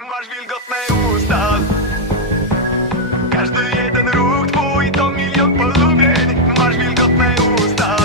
Masz wilgotne usta. Każdy jeden ruch twój to milion polubień. Masz wilgotne usta.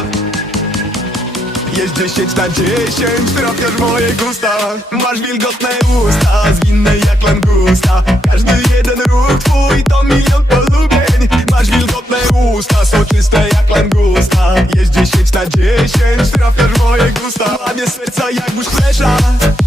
Jest 10 na 10, trafiasz moje gusta. Masz wilgotne usta, zwinne jak langusta. Każdy jeden ruch twój to milion polubień. Masz wilgotne usta, soczyste jak langusta. Jest 10 na 10, trafiasz moje gusta. Łamie serca jak burz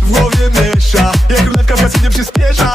w głowie miesza W kasynie przyspiesza.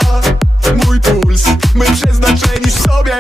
Mój puls, my przeznaczeni sobie.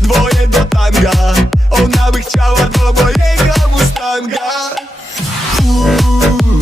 Dwoje do tanga. Ona by chciała do mojego Mustanga. Uuu,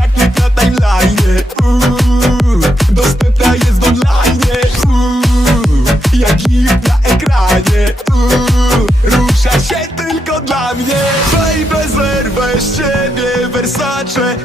jak nie na timeline. Uuu, dostępna jest online. Uuu, jak hit na ekranie. Uuu, rusza się tylko dla mnie. Baby, zerwę z ciebie Versace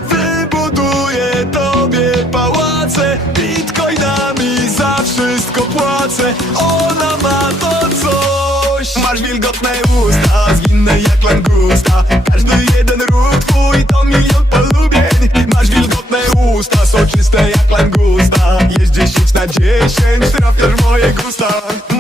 pałace Bitcoinami za wszystko płacę. Ona ma to coś. Masz wilgotne usta Zwinne jak langusta. Każdy jeden ruch twój to milion polubień. Masz wilgotne usta Soczyste jak langusta. Jest 10 na 10 Trafiasz w moje gusta.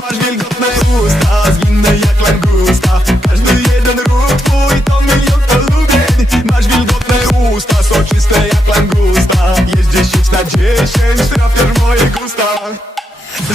Masz wilgotne usta Zwinne jak langusta. Każdy jeden ruch twój to milion polubień. Masz wilgotne usta Soczyste jak langusta. Jest 10 na 10 Trafiasz w moje gusta.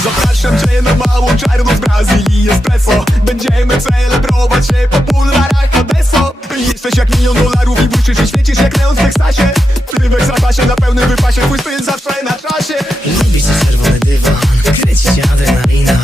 Zapraszam cię na małą czarną z Brazylii Espresso. Będziemy celebrować się po bulwarach Odesso Jesteś jak milion dolarów i błyszczysz i świecisz jak neon w Teksasie. Ty w zapasie na pełnym wypasie Twój styl zawsze na czasie. Lubicie czerwony dywan, kręci cię adrenalina.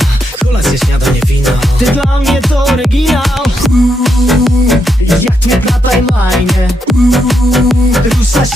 Kolacja, śniadanie, wino. Ty dla mnie to oryginał. Uuu, Jak nie na timeline Uuu, Rusza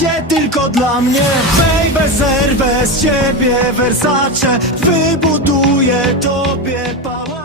się tylko dla mnie. Wej bez R, bez ciebie Versace Wybuduję tobie pałac